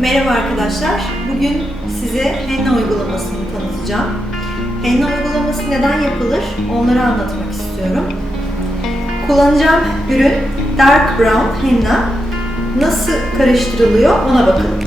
Merhaba arkadaşlar. Bugün size henna uygulamasını tanıtacağım. Henna uygulaması neden yapılır onları anlatmak istiyorum. Kullanacağım ürün Dark Brown henna. Nasıl karıştırılıyor ona bakalım.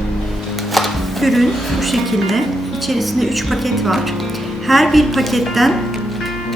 Ürün bu şekilde. İçerisinde 3 paket var. Her bir paketten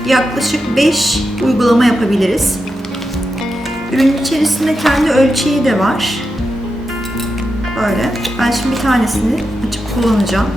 yaklaşık 5 uygulama yapabiliriz. Ürünün içerisinde kendi ölçeği de var. Böyle. Ben şimdi bir tanesini açıp kullanacağım.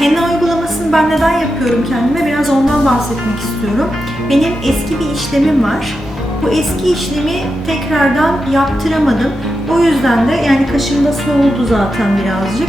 Henna uygulamasını ben neden yapıyorum kendime biraz ondan bahsetmek istiyorum. Benim eski bir işlemim var. Bu eski işlemi tekrardan yaptıramadım. O yüzden de yani kaşımda soğudu zaten birazcık.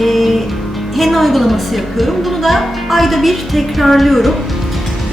Ee, henna uygulaması yapıyorum. Bunu da ayda bir tekrarlıyorum.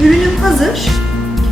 Ürünüm hazır.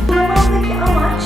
Uygulamamdaki amaç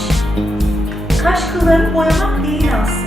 kaş kıllarını boyamak değil aslında.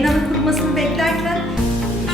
Henna'nın kurumasını beklerken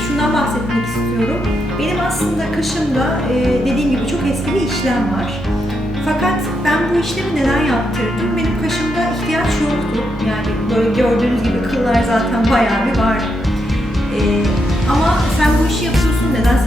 şundan bahsetmek istiyorum. Benim aslında kaşımda e, dediğim gibi çok eski bir işlem var. Fakat ben bu işlemi neden yaptırdım? Benim kaşımda ihtiyaç yoktu. Yani böyle gördüğünüz gibi kıllar zaten bayağı bir var. E, ama sen bu işi yapıyorsun, neden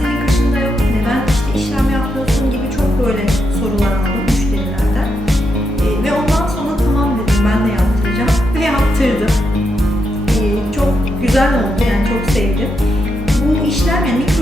işlem yani mikro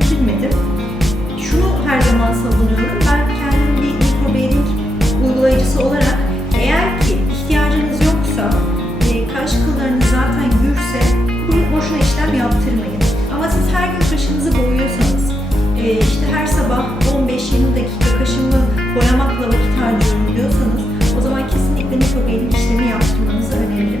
kesinlikle mikroblading işlemi yaptırmanızı öneririm.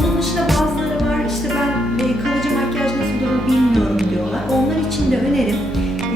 Bunun dışında bazıları var işte ben e, kalıcı makyaj nasıl durur bilmiyorum diyorlar. Onlar için de önerim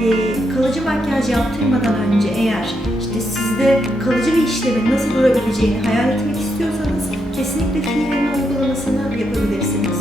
e, kalıcı makyaj yaptırmadan önce eğer işte sizde kalıcı bir işlemin nasıl durabileceğini hayal etmek istiyorsanız kesinlikle Fihenna uygulamasını yapabilirsiniz.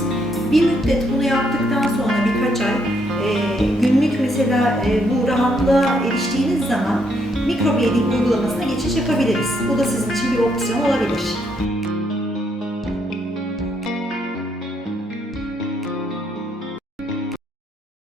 Bir müddet bunu yaptıktan sonra birkaç ay e, günlük mesela e, bu rahatlığa eriştiğiniz zaman mikroblading uygulamasına geçiş yapabiliriz. Bu da sizin için bir opsiyon olabilir.